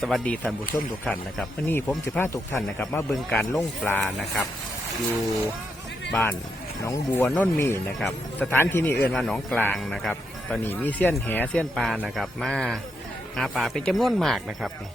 สวัสดีท่านผู้ชมทุกท่านนะครับวันนี้ผมสิพาทุกท่านนะครับ มาเบิ่งการล่งปลานะครับ อยู่บ้านหนองบัวน่นมีนะครับสถานที่นี้เอื่นว่าหนองกลางนะครับ ตอนนี้มีเสี้ยนแหเสี้ยนปลานะครับ มาหาปลาเป็นจำนวนมากนะครับนี่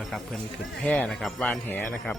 นะครับเพิ่นขึ้นแพร่นะครับวานแหนะครับ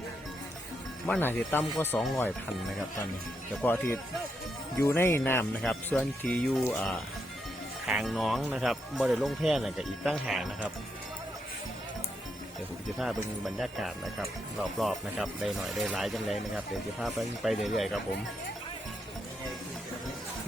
ว่าน่าจะต่ำก็สองร้อยพันนะครับ ตอนนี้เฉพาะที่อยู่ในน้ำนะครับ ส่วนที่อยู่อ่าหางน้องนะครับบ่ได้ลงแพร่นะก็อีกตั้งหางนะครับ ดี๋ยวผมจะพาไปดูบรรยากาศนะครับรอบๆนะครับได้หน่อยได้หลายจังเลยนะครับเดี๋ยวจะพาไปไปเรื่อยๆครับผม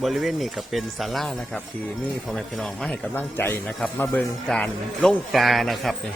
บริเวณนี้ก็เป็นศาลานะครับ ที่มีพ่อแม่พี่น้องมาให้กำลังใจนะครับ มาเบิ่งการล่งปลานะครับนี่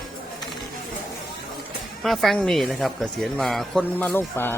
มาฟังนี่นะครับกเกษียณมาคนมาล่งปลา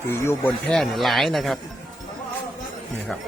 ที่อยู่บนแพเนี่ยหลายนะครับนี่ครับ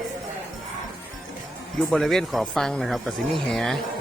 อยู่บริเวณขอบฟังนะครับกสิมีแห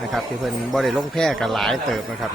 นะครับที่เพิ่นบริลงแพร่กันหลายเติบนะครับ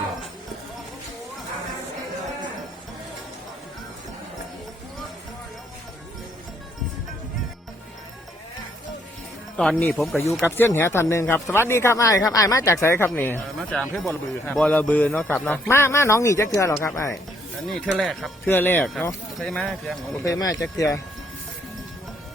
ตอนนี้ผมก็อยู่กับเสี้ยนแหท่านหนึ่งครับ สวัสดีครับไอ้ายครับไอ้ายมาจากไสครับนี่เอ่อมาจากอำเภอบัวระบือครับ บอระบือเนาะครับเนาะมามาน้องนี่จะเกลือหรอครับไอ้ายอันนี้เทื่อแรกครับเกลือแรกครับเนาะเคยมาเทื่อของโอเคมาจะเกลือ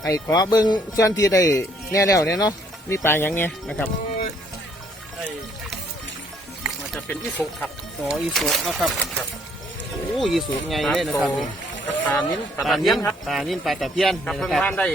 ไอ้ขอเบิ้งส่วนที่ได้แน่แล้วเนี่ยเนาะมีปลาอย่างเนี้ยนะครับโอ้ยไอ้มันจะเป็นอีสุกครับอ๋ออีสุกเนาะครับโอ้อีสุกไงเลยนะครับนี่กับ ปลานิ้นปลาตะเพียนครับปลานิ่นปลาตะเพียนครับนะเพิ่งครับทานได้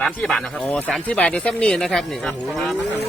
สามสี่บาทนะครับโอ้สามสิบบาทเดี๋ยวซ้ำนี่นะครับนี่ครัโอ้บโหประมาณนั้นครับ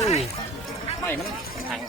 ไม่มันแข็ง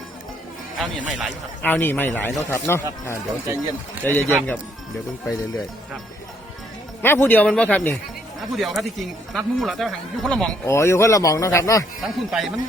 เอานี่ไม่ไหลครับ เอานี่ไม่หลายเนาะครับเนาะครับ อ่าเดี๋ยวใจเย็น ใจเย็นๆครับเดี๋ยวเพิ่งไปเรื่อยครับ ๆมาผู้เดียวมันบ่ครับนี่นะผู้เดียวครับที่จริงนัดหมู่ละแต่ว่าหังอยู่คนละหมองอ๋ออยู่คนละหมองเนาะครับเนาะ ทั้งคุณไปมัน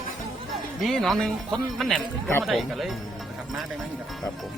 นี่หนองหนึ่งคนมันแน่นครับมาได้ผมกันเลยนะครับมาได้ไหมครับ ครับผม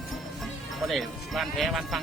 ก็ได้วานแพ้วานฟัง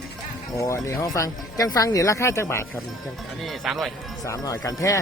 โอ้อันนี้ห้องฟัง จังฟังนี่ราคาจักบาทครับจังอันนี้สามร้อยสามร้อยกันแพ้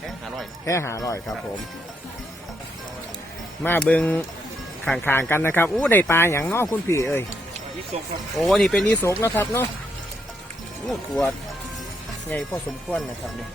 แค่ห้าร้อยแค่หาร้อยครับผม มาเบิงข้างๆกันนะครับ อู้ได้ปลาอย่างเนาะคุณพี่เอ้ยอีสุกครับโอ้นี่เป็นอีสกนะครับเนาะอู้ตัวใหญ่พอสมควรนะครับนี่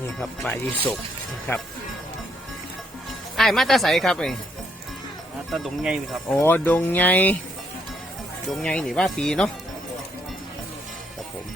นี่ครับปลาอีสกนะครับไอ้ายมาตาใสครับนี่ ตาดงไงครับอ๋อดงไงดงไงนี่ว่าปีเนาะครับผม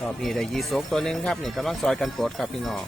รอบนี้ได้ยีซกตัวนึงครับนี่กำลังซอยกันปลดครับพี่น้อง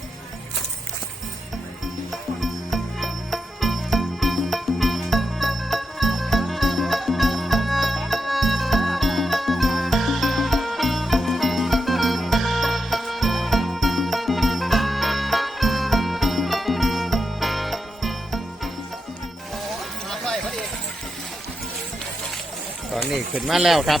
ตอนนี้ขึ้นมาแล้วครับ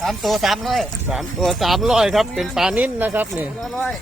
สามตัวสามร้อยสามตัวสามร้อยครับ เป็นปลานิ่นนะครับนี่ตัวละร้อย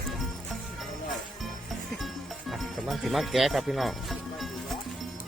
อะกำลังสิมาแกะครับพี่น้อง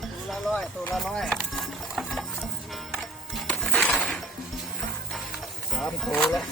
ตัวละร้อยตัวละร้อยสามตัวแล้ว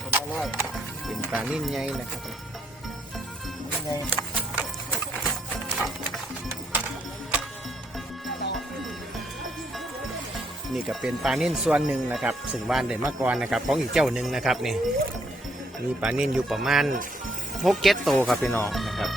ตัวละร้อยเป็นปลานิ่นใหญ่นะครับยังไง นี่ก็เป็นปลานิ่นส่วนหนึ่งนะครับซึ่งบ้านได้มาก่อนนะครับของอีกเจ้าหนึ่งนะครับนี่มีปลานิ่นอยู่ประมาณหกเจ็ดโตครับพี่น้องนะครับ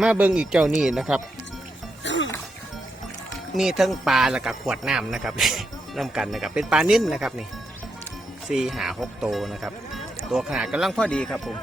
มาเบิ่งอีกเจ้านี่นะครับ มีทั้งปลาแล้วก็ขวดน้ำนะครับน้ำกันนะครับ เป็นปลานิ่นนะครับนี่สี่หาหกโตนะครับ ตัวขนาดกำลังพอดีครับผม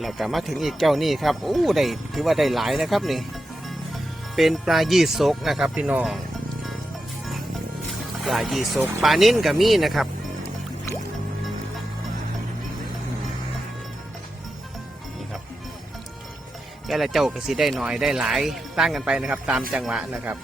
แล้วก็มาถึงอีกเจ้านี่ครับโอ้ได้ถือว่าได้หลายนะครับนี่ เป็นปลายี่สกนะครับพี่น้องปลายี่สกปลานิ่นกับมีนะครับนี่ครับแต่ละเจ้าก็สิได้หน้อยได้หลายตั้งกันไปนะครับ ตามจังหวะนะครับ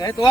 ไหนตัว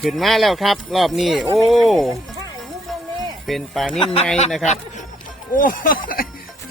ขึ้นมาแล้วครับ รอบนี้ โอ้ เป็นปลานิ่นไงนะครับ โอ้ย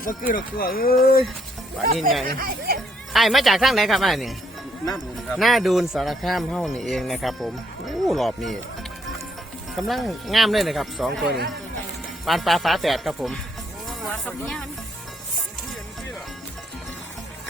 บ่คือดอกตัวเอ้ยปลานิ่นไงไอ้ายมาจากทางไหนครับไอ้ายนี่หน้าดูนครับหน้าดูนสารคามเฮ้านี่เองนะครับ ผมโอ้รอบนี้กำลังงามเลยนะครับสองตัวนี้ปานปลาฝาแฝดครับผม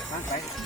ทางไปมี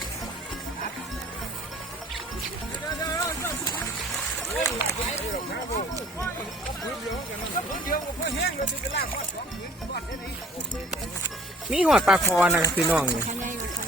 มีหอดปลาคอนะครับพี่น้องนี่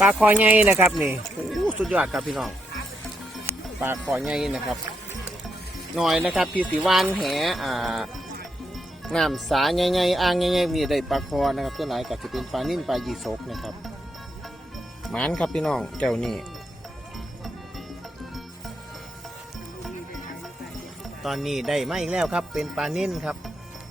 ปลาคอใหญ่นะครับนี่โอ้สุดยอดครับพี่น้องปลาคอใหญ่นะครับหน่อยนะครับพี่สิวานแหอ่าน้ำสาใหญ่ๆอ่างใหญ่ๆมีได้ปลาคอนะครับตัวไหนก็จะเป็นปลานิ่นปลายีสกนะครับหมานครับพี่น้องเจ้านี่ ตอนนี้ได้มาอีกแล้วครับ เป็นปลานิ่นครับ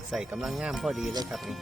ใส่กำลังงามพอดีเลยครับนี่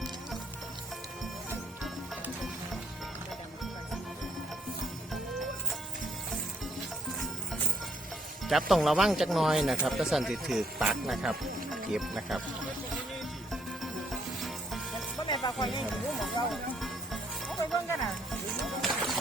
จับต้องระวังจักหน้อยนะครับถ้าสันติถือปักนะครับ เก็บนะครับ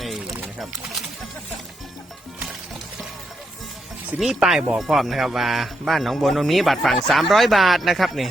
นี่นะครับ สิมีป้ายบอกพร้อมนะครับว่าบ้านหนองบัวนนนี้บัตรฝั่ง 300 บาทนะครับนี่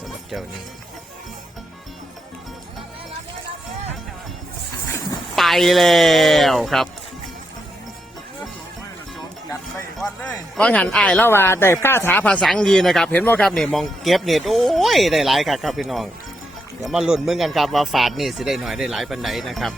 สำหรับเจ้านี้ไปแล้วครับกัดไปวันเลยว่างหันอ้ายแล้วว่าได้ค่าถาภาษาอังดีนะครับ เห็นบ่ครับนี่มองเก็บนี่โอ้ยได้หลายครับครับพี่น้อง เดี๋ยวมาลุ้นเบิ่งกันครับว่าฝาดนี่สิได้หน่อยได้หลายปันไหนนะครับ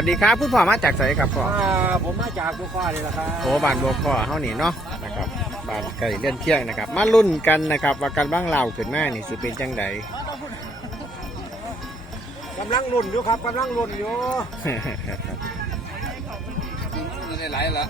วัสดีครับคุณพ่อมาจากไสครับพ่อผมมาจากบุคคลนี่แหละครับโอ้บ้านบัวพ่อเฮานี่เนาะนะครับบ้านไก่เลื่อนเที่ยงนะครับ มาลุ้นกันนะครับ ว่าการบ้างเราขึ้นมานี่สิเป็นจังไดกำลังลุ่นอยู่ครับกำลังลุ่นอยู่หลายละ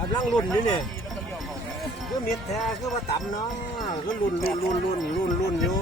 กำลังลุ่นอยู่นี่คือมิดแท้คือว่าต่ำเนาะคือลุ่นลุ่นลุ่นลุ่นลุ่นลุ่นอยู่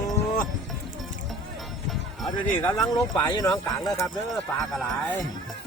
เอาเดี๋ยวนี้กำลังลงป่าอยู่หนองกลางเลยครับเด้อปลากระไหล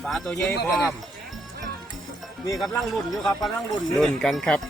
ปลาตัวใหญ่พร้อมนี่กำลังลุ่นอยู่ครับกำลังลุ่นอยู่ลุ้นนี่กันครับ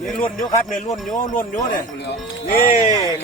นี่ลุ่นอยู่ครับนี่ลุ่นอยู่ลุ่นอยู่เนี่ยนี่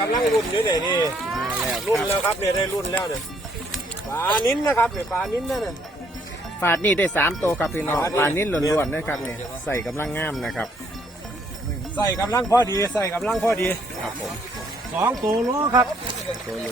กำลังลุ่นอยู่เนี่ยนี่มาแล้วครุ่นรับแล้วครับเนี่ยได้รุ่นแล้วเนี่ยปลานิ้นนะครับเนี่ยปลานิ้นนะเนี่ยฝาดนี่ได้สามตัวครับพี่น้องฝาดนี่ปลานิ้นล้วนๆนะครับเนี่ยใส่กำลังงามนะครับ ใส่กำลังพอดีใส่กำลังพอดี ครับผม สองตัวโลครับตัวโล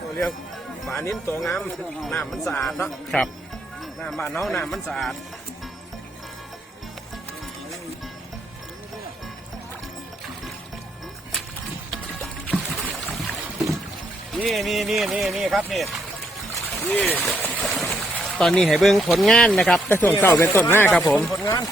ตัวเรียกปลานิ้นตัวงามน้ำมันสะอาดเนาะครับน้ำบ้านน้องน้ำมันสะอาดนี่นี่นี่นี่นี่ครับนี่นี่ ตอนนี้ให้เบิ่งผลงานนะครับแต่ช่วงเช้าเป็นต้นหน้าครับผม ผลงาน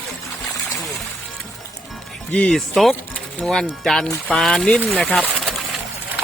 ยี่ซกนวลจันทร์ปลานิ่นนะครับ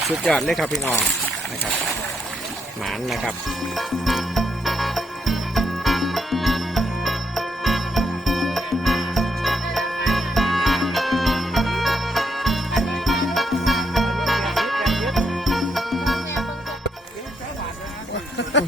สุดยอดเลยครับพี่น้องนะครับ หมานนะครับ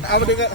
เอาไปดึงอะ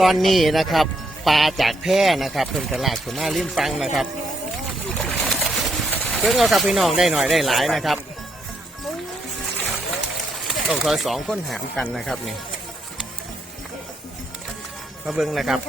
ตอนนี้นะครับปลาจากแพร่นะครับเพิ่นตลาดขุนหน้าริมฟังนะครับเพิ่งเอากับพี่น้องได้หน่อยได้หลายนะครับต้องซอยสองคนหามกันนะครับนี่มาเบิ่งนะครับ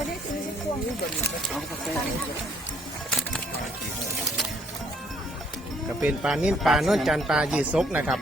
ก็เป็นปลานิ่นปลาโน้นจันปลายีสกนะครับ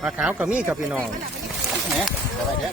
ปลาขาวก็มีกับพี่น้อง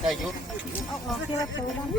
ได้เยอะได้ยุเอาออกที่ละตัวนั้น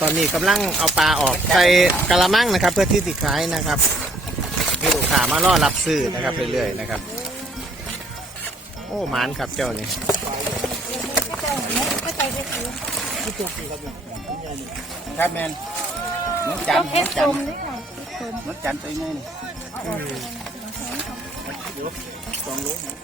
ตอนนี้กำลังเอาปลาออกใส่กระมังนะครับ เพื่อที่ติขายนะครับมีลูกค้ามารอรับซื้อนะครับเรื่อยๆนะครับ โอ้หมานครับเจ้านี่ก็จะก็ใจไปถือครับแมนน้องจัต้นองน้เอ็อกงซ์จัตนมนี่ค่ะ เอ็กซ์ตมน้องจัน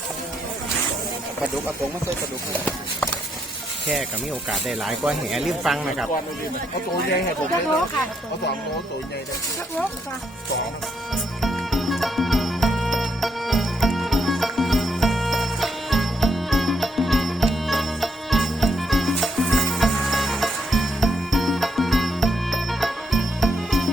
ตัวนี้นี่ปลาดุกเอาตรงมาใส่ปลาดุกแค่ก็มีโอกาสได้หลายกว่าแหริมฟังนะครับ เอาตัวใหญ่ให้ผมจักโลค่ะเอาสองโลตัวใหญ่ได้จักโลค่ะสองส